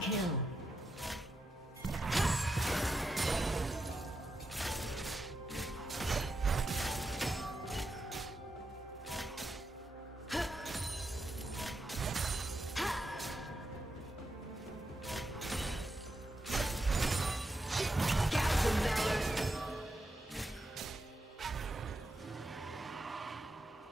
Kill.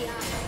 Go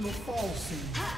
plating will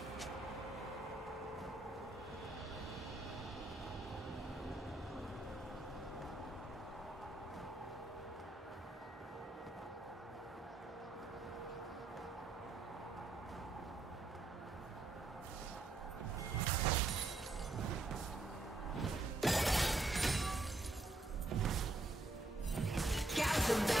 좀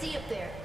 see up there.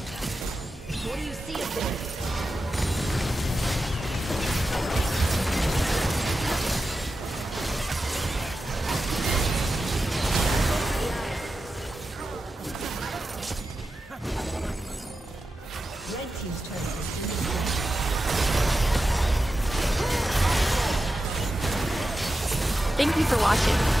you for watching.